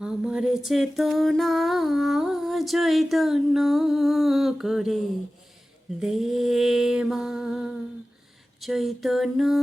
আমার চেতনা চৈতন্য করে দে মা, চৈতন্যময়ী।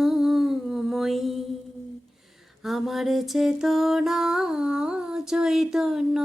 আমার চেতনা চৈতন্য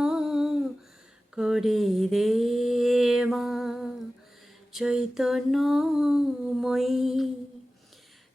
করে দে মা, চৈতন্যময়ী।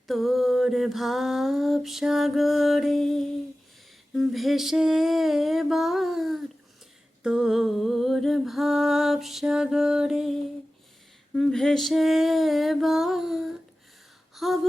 তোর ভাব সাগরে ভেসে বার তোর ভাব সাগরে ভেসে বার হব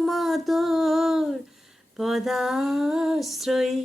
মা তোর পদাশ্রয়ী।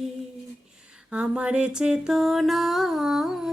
আমার চেতনা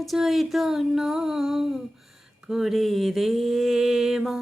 চৈতন্য করে দে মা,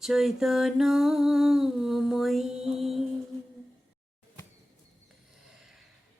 চৈতন্যময়ী।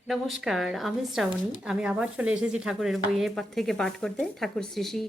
নমস্কার, আমি শ্রাবণী। আমি আবার চলে এসেছি ঠাকুরের বইয়ের থেকে পাঠ করতে। ঠাকুর শ্রী শ্রী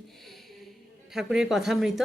ঠাকুরের কথামৃত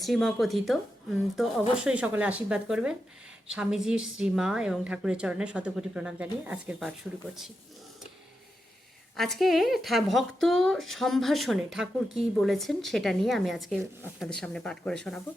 শ্রীমকথিত। তো অবশ্যই সকলে আশীর্বাদ করবেন। স্বামীজির শ্রীমা এবং ঠাকুরের চরণে শতকোটি প্রণাম জানিয়ে আজকের পাঠ শুরু করছি। আজকে ভক্ত সম্ভাষণে ঠাকুর কি বলেছেন সেটা নিয়ে আমি আজকে আপনাদের সামনে পাঠ করে শোনাবো।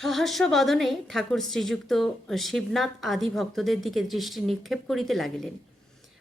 সহাস্য বদনে ঠাকুর শ্রীযুক্ত শিবনাথ আদি ভক্তদের দিকে দৃষ্টি নিক্ষেপ করিতে লাগিলেন।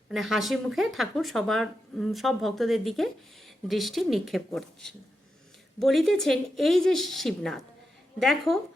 মানে হাসি মুখে ঠাকুর সবার সব ভক্তদের দিকে দৃষ্টি নিক্ষেপ করছেন। বলিতেছেন, এই যে শিবনাথ, দেখো,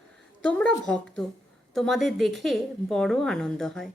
তোমরা ভক্ত, তোমাদের দেখে বড় আনন্দ হয়।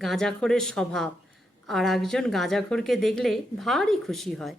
গাঁজাখোরের স্বভাব, আর একজন গাঁজাখোরকে দেখলে ভারী খুশি হয়।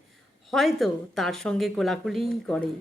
হয়তো তার সঙ্গে কোলাকুলি করে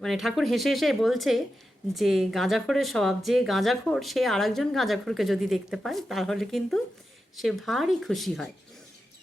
মানে ঠাকুর হেসে হেসে বলছে যে গাঁজাখোরের স্বভাব, যে গাঁজাখোর, সে আর একজন গাঁজাখোরকে যদি দেখতে পায়, তাহলে কিন্তু সে ভারী খুশি হয়।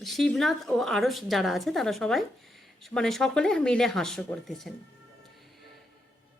শিবনাথ ও আরও যারা আছে, তারা সবাই মানে সকলে মিলে হাস্য করতেছেন।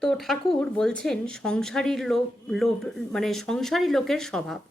তো ঠাকুর বলছেন, সংসারীর লোক লোভ মানে সংসারী লোকের স্বভাব,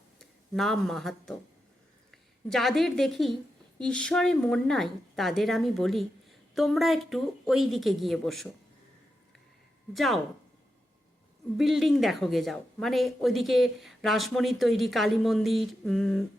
নাম মাহাত্ম। যাদের দেখি ঈশ্বরে মন নাই তাদের আমি বলি, তোমরা একটু ওই দিকে গিয়ে বসো। যাও। বিল্ডিং দেখো গে যাও। মানে ওইদিকে রাসমণির তৈরি, কালী মন্দির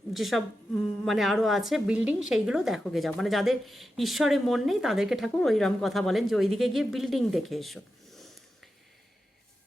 যেসব মানে আরও আছে বিল্ডিং, সেইগুলো দেখো গে যাও। মানে যাদের ঈশ্বরে মন নেই, তাদেরকে ঠাকুর ওইরকম কথা বলেন যে ওইদিকে গিয়ে বিল্ডিং দেখে এসো।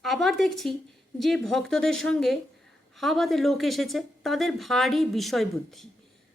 আবার দেখছি যে ভক্তদের সঙ্গে হাওয়াতে লোক এসেছে, তাদের ভারী বিষয় বুদ্ধি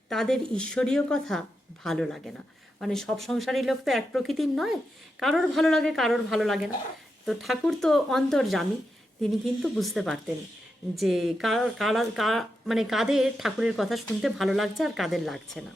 তাদের ঈশ্বরীয় কথা ভালো লাগে না। মানে সব সংসারী লোক তো এক প্রকৃতির নয়, কারোর ভালো লাগে, কারোর ভালো লাগে না। তো ঠাকুর তো অন্তর্জামী তিনি কিন্তু বুঝতে পারতেন যে কার, কারা, কা- মানে কাদের ঠাকুরের কথা শুনতে ভালো লাগছে আর কাদের লাগছে না।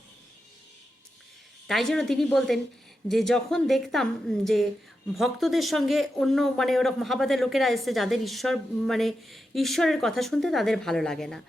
তাই জন্য তিনি বলতেন যে যখন দেখতাম যে ভক্তদের সঙ্গে অন্য মানে ওরকম হাবাদের লোকেরা এসে যাদের ঈশ্বর মানে ঈশ্বরের কথা শুনতে তাদের ভালো লাগে না।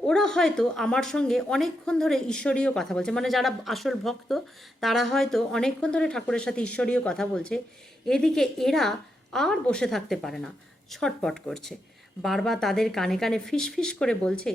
ওরা হয়তো আমার সঙ্গে অনেকক্ষণ ধরে ঈশ্বরীয় কথা বলছে মানে যারা আসল ভক্ত তারা হয়তো অনেকক্ষণ ধরে ঠাকুরের সাথে ঈশ্বরীয় কথা বলছে। এদিকে এরা আর বসে থাকতে পারে না। ছটপট করছে। বারবার তাদের কানে কানে ফিস ফিস করে বলছে,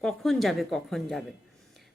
কখন যাবে কখন যাবে?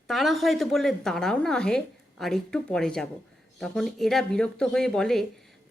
তারা হয়তো বললে, দাঁড়াও না হে, আর একটু পরে যাব। তখন এরা বিরক্ত হয়ে বলে,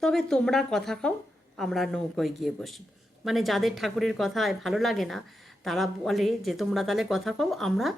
তবে তোমরা কথা খাও আমরা নৌকোয় গিয়ে বসি। মানে যাদের ঠাকুরের কথা ভালো লাগে না, তারা বলে যে, তোমরা তাহলে কথা খাও আমরা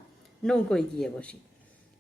নৌকোয় গিয়ে বসি।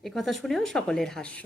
এ কথা শুনেও সকলের হাস্য।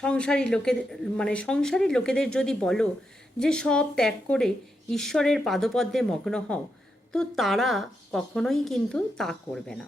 সংসারী লোকেদের মানে সংসারী লোকেদের যদি বলো যে সব ত্যাগ করে ঈশ্বরের পাদপদ্মে মগ্ন হও, তো তারা কখনোই কিন্তু তা করবে না।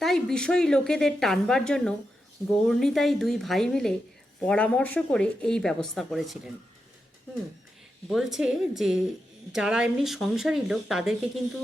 তাই বিষয়ী লোকেদের টানবার জন্য গৌরনীতাই দুই ভাই মিলে পরামর্শ করে এই ব্যবস্থা করেছিলেন। বলছে যে যারা এমনি সংসারী লোক তাদেরকে কিন্তু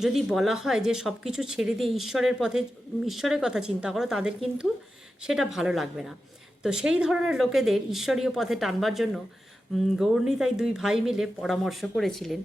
যদি বলা হয় যে সব কিছু ছেড়ে দিয়ে ঈশ্বরের পথে, ঈশ্বরের কথা চিন্তা করো তাদের কিন্তু সেটা ভালো লাগবে না। তো সেই ধরনের লোকেদের ঈশ্বরীয় পথে টানবার জন্য গৌরনীতাই দুই ভাই মিলে পরামর্শ করেছিলেন।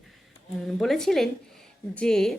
বলেছিলেন যে,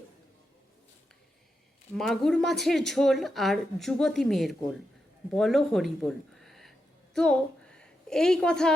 মাগুর মাছের ঝোল আর যুবতী মেয়ের গোল, বলো হরি বল। তো এই কথা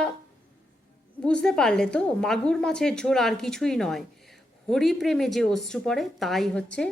বুঝতে পারলে তো মাগুর মাছের ঝোল আর কিছুই নয়, হরি প্রেমে যে অশ্রু পড়ে তাই হচ্ছে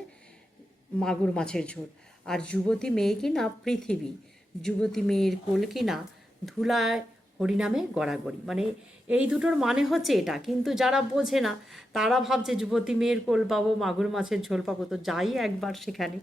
মাগুর মাছের ঝোল। আর যুবতী মেয়ে কি না পৃথিবী। যুবতী মেয়ের কোল কি না ধুলায় হরিনামে গড়াগড়ি। মানে এই দুটোর মানে হচ্ছে এটা। কিন্তু যারা বোঝে না, তারা ভাবছে যুবতী মেয়ের কোল পাবো, মাগুর মাছের ঝোল পাবো, তো যাই একবার সেখানে।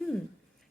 হুম,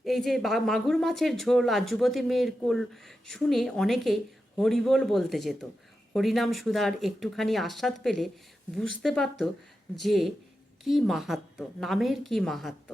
এই যে মাগুর মাছের ঝোল আর যুবতী মেয়ের কোল শুনে অনেকে হরিবোল বলতে যেত। হরিনাম সুধার একটুখানি আস্বাদ পেলে বুঝতে পারত যে কি মাহাত্ম নামের কি মাহাত্ম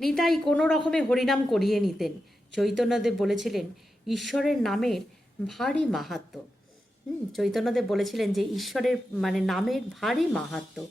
নিতাই কোনো রকমে হরিনাম করিয়ে নিতেন। চৈতন্যদেব বলেছিলেন, ঈশ্বরের নামের ভারী মাহাত্ম। চৈতন্যদেব বলেছিলেন যে, ঈশ্বরের মানে নামের ভারী মাহাত্ম।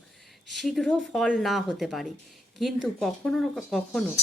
শীঘ্র ফল না হতে পারে। কিন্তু কখনো না কখনো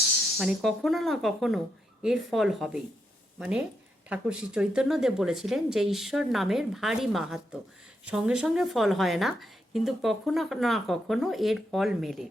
মানে কখনো না কখনো এর ফল হবেই। মানে ঠাকুর শ্রী চৈতন্যদেব বলেছিলেন যে, ঈশ্বর নামের ভারী মাহাত্ম। সঙ্গে সঙ্গে ফল হয় না, কিন্তু কখনো না কখনো এর ফল মেলে।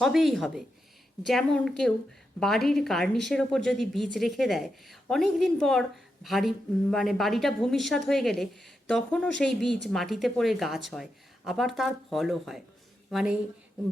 হবেই হবে। যেমন কেউ বাড়ির কার্নিশের ওপর যদি বীজ রেখে দেয়, অনেক দিন পর ভারী মানে বাড়িটা ভূমিষ্যাৎ হয়ে গেলে তখনও সেই বীজ মাটিতে পড়ে গাছ হয়, আবার তার ফলও হয়। মানে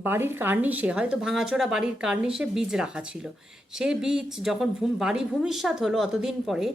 বাড়ির কার্নিশে হয়তো ভাঙাচোরা বাড়ির কার্নিশে বীজ রাখা ছিল। সে বীজ যখন বাড়ি ভূমিষ্যাৎ হলো অতদিন পরে,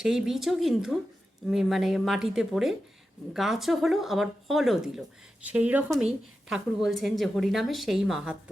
সেই বীজও কিন্তু মানে মাটিতে পড়ে গাছও হলো, আবার ফলও দিল। সেই রকমই ঠাকুর বলছেন যে হরিনামে সেই মাহাত্ম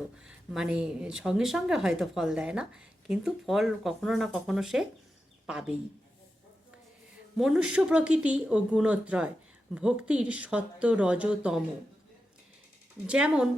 মানে সঙ্গে সঙ্গে হয়তো ফল দেয় না, কিন্তু ফল কখনো না কখনো সে পাবেই। মনুষ্য প্রকৃতি ও গুণত্রয় ভক্তির সত্য রজতম যেমন,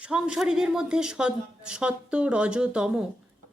সংসারীদের মধ্যে সত্য রজতম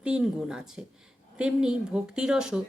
তিন গুণ আছে, তেমনি ভক্তিরসও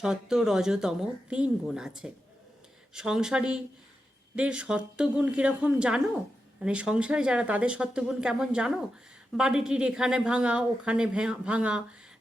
সত্য রজতম তিন গুণ আছে। সংসারীদের সত্যগুণ কীরকম জানো? মানে সংসারে যারা তাদের সত্যগুণ কেমন জানো? বাড়িটির এখানে ভাঙা, ওখানে ভাঙা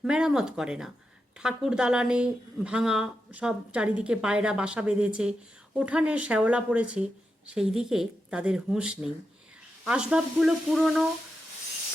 মেরামত করে না। ঠাকুর দালানে ভাঙা সব চারিদিকে পায়রা, বাসা বেঁধেছে, উঠানে শ্যাওলা পড়েছে, সেই দিকে তাদের হুঁশ নেই। আসবাবগুলো পুরনো,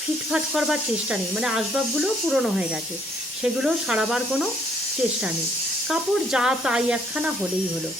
ফিটফাট করবার চেষ্টা নেই। মানে আসবাবগুলোও পুরনো হয়ে গেছে, সেগুলো সারাবার কোনো চেষ্টা নেই। কাপড় যা তাই একখানা হলেই হলো।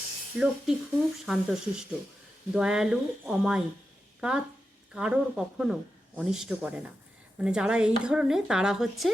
লোকটি খুব শান্তশিষ্ট, দয়ালু, অমায়িক। কা কারোর কখনো অনিষ্ট করে না। মানে যারা এই ধরনের, তারা হচ্ছে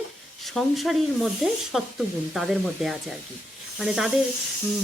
সংসারীর মধ্যে সত্যগুণ তাদের মধ্যে আছে আর কি। মানে তাদের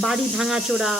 বাড়ি ভাঙাচোরা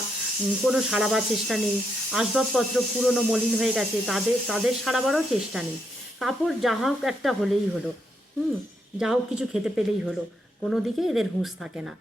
কোনো সারাবার চেষ্টা নেই, আসবাবপত্র পুরনো মলিন হয়ে গেছে, তাদের তাদের সারাবারও চেষ্টা নেই। কাপড় যা হোক একটা হলেই হলো, হুম, যা হোক কিছু খেতে পেলেই হলো, কোনো দিকে এদের হুঁশ থাকে না।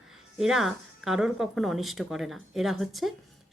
এরা কারোর কখনো অনিষ্ট করে না। এরা হচ্ছে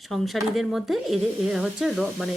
সংসারীদের মধ্যে, এদের, এরা হচ্ছে মানে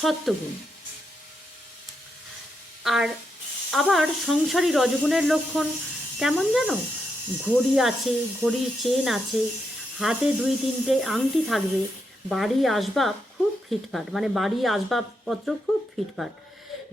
সত্যগুণ আর আবার সংসারী রজগুণের লক্ষণ কেমন জানো? ঘড়ি আছে, ঘড়ির চেন আছে, হাতে দুই তিনটে আংটি থাকবে, বাড়ি আসবাব খুব ফিটফাট মানে বাড়ি আসবাবপত্র খুব ফিটফাট।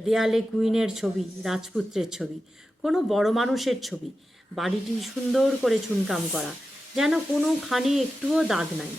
দেয়ালে কুইনের ছবি, রাজপুত্রের ছবি, কোনো বড় মানুষের ছবি, বাড়িটি সুন্দর করে চুনকাম করা, যেন কোনো খানি একটুও দাগ নাই।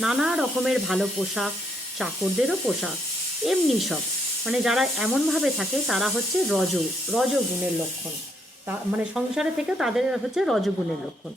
নানা রকমের ভালো পোশাক, চাকরদেরও পোশাক, এমনি সব। মানে যারা এমনভাবে থাকে, তারা হচ্ছে রজ, রজগুণের লক্ষণ। তা মানে সংসারে থেকে তাদের হচ্ছে রজগুণের লক্ষণ।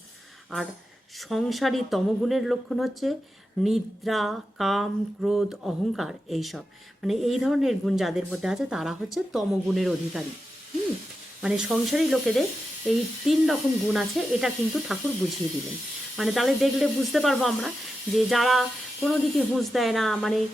আর সংসারী তমগুণের লক্ষণ হচ্ছে নিদ্রা, কাম, ক্রোধ, অহংকার এইসব। মানে এই ধরনের গুণ যাদের মধ্যে আছে, তারা হচ্ছে তমগুণের অধিকারী। হুম? মানে সংসারী লোকেদের এই তিন রকম গুণ আছে, এটা কিন্তু ঠাকুর বুঝিয়ে দিলেন। মানে তাহলে দেখলে বুঝতে পারব আমরা যে যারা কোনো দিকে হুঁশ দেয় না মানে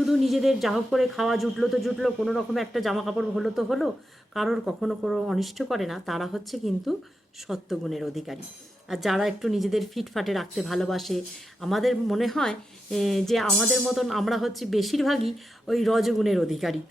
শুধু নিজেদের যা হোক করে খাওয়া জুটলো তো জুটলো, কোনো রকম একটা জামা কাপড় হলো তো হলো, কারোর কখনো কোনো অনিষ্ট করে না, তারা হচ্ছে কিন্তু সত্যগুণের অধিকারী। আর যারা একটু নিজেদের ফিটফাটে রাখতে ভালোবাসে, আমাদের মনে হয় যে আমাদের মতন আমরা হচ্ছে বেশিরভাগই ওই রজগুণের অধিকারী।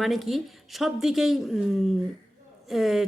মানে কি, সব দিকেই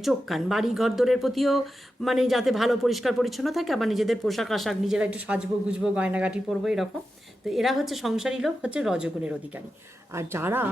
চোখ কান। বাড়ি ঘর দোরের প্রতিও মানে যাতে ভালো পরিষ্কার পরিচ্ছন্ন থাকে, আবার নিজেদের পোশাক আশাক নিজেরা একটু সাজবো গুজবো, গয়নাগাটি পরবো, এরকম। তো এরা হচ্ছে সংসারী লোক, হচ্ছে রজগুণের অধিকারী। আর যারা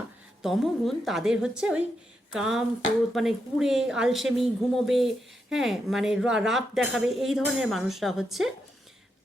তমগুণ, তাদের হচ্ছে ওই কাম, ক্রোধ মানে কুড়ে, আলসেমি, ঘুমোবে হ্যাঁ মানে রাগ দেখাবে, এই ধরনের মানুষরা হচ্ছে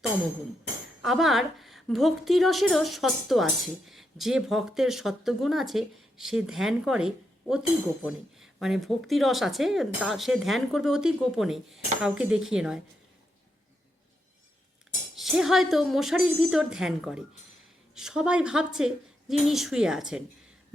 তমগুণ। আবার ভক্তিরসেরও সত্য আছে। যে ভক্তের সত্যগুণ আছে, সে ধ্যান করে অতি গোপনে। মানে ভক্তিরস আছে, তা সে ধ্যান করবে অতি গোপনে, কাউকে দেখিয়ে নয়। সে হয়তো মশারির ভিতর ধ্যান করে। সবাই ভাবছে যিনি শুয়ে আছেন।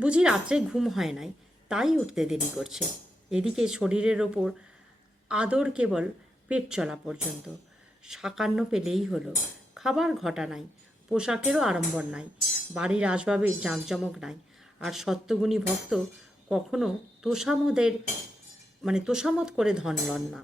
বুঝি রাত্রে ঘুম হয় নাই, তাই উঠতে দেরি করছে। এদিকে শরীরের ওপর আদর কেবল পেট চলা পর্যন্ত। সাকান্ন পেলেই হলো, খাবার ঘটা নাই, পোশাকেরও আড়ম্বর নাই, বাড়ির আসবাবের জাঁকজমক নাই। আর সত্যগুণী ভক্ত কখনো তোষামদের মানে তোষামত করে ধন লন না।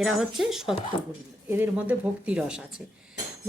এরা হচ্ছে সত্যগুণী এদের মধ্যে ভক্তি রস আছে।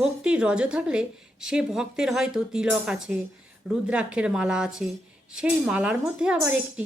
ভক্তির রজ থাকলে সে ভক্তের হয়তো তিলক আছে, রুদ্রাক্ষের মালা আছে, সেই মালার মধ্যে আবার একটি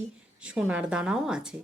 সোনার দানাও আছে।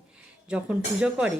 যখন পুজো করে,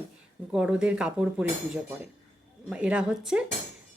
গরদের কাপড় পরে পুজো করে। এরা হচ্ছে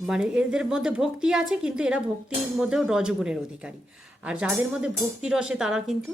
মানে এদের মধ্যে ভক্তি আছে, কিন্তু এরা ভক্তির মধ্যেও রজগুণের অধিকারী। আর যাদের মধ্যে ভক্তি রসে তারা কিন্তু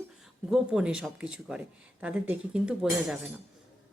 গোপনে সব কিছু করে। তাদের দেখে কিন্তু বোঝা যাবে না।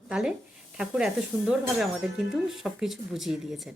তাহলে ঠাকুর এত সুন্দরভাবে আমাদের কিন্তু সব কিছু বুঝিয়ে দিয়েছেন।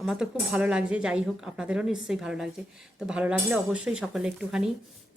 আমার তো খুব ভালো লাগছে, যাই হোক আপনাদেরও নিশ্চয়ই ভালো লাগছে। তো ভালো লাগলে অবশ্যই সকলে একটুখানি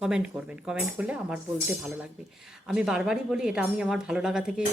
কমেন্ট করবেন। কমেন্ট করলে আমার বলতে ভালো লাগবে। আমি বারবারই বলি, এটা আমি আমার ভালো লাগা থেকে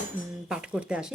পাঠ করতে আসি।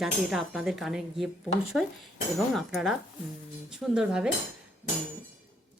যাতে এটা আপনাদের কানে গিয়ে পৌঁছয় এবং আপনারা সুন্দরভাবে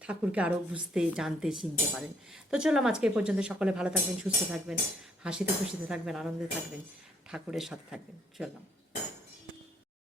ঠাকুরকে আরও বুঝতে, জানতে, চিনতে পারেন। তো চললাম আজকে এই পর্যন্ত। সকলে ভালো থাকবেন, সুস্থ থাকবেন, হাসিতে খুশিতে থাকবেন, আনন্দে থাকবেন, ঠাকুরের সাথে থাকবেন। চললাম।